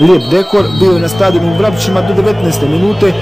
Lijep dekor bio je na stadionu u Vrapćima do 19. minute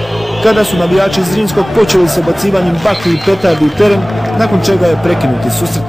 kada su navijači Zrinskog počeli sa bacivanjem bakli i petardi u teren, nakon čega je prekinuti susret.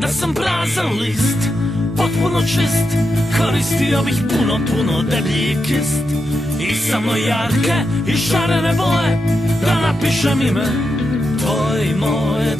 Da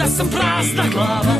sam prazna glava,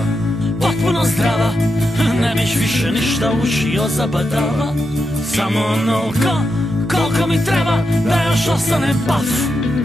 Bih više ništa učio zabadava Samo onoliko koliko mi treba Da još ostane paf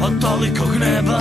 od tolikog neba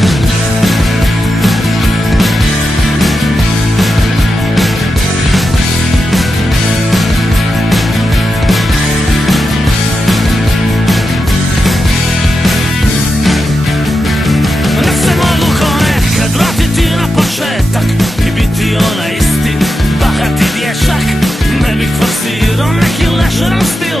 pressure I'm still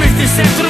97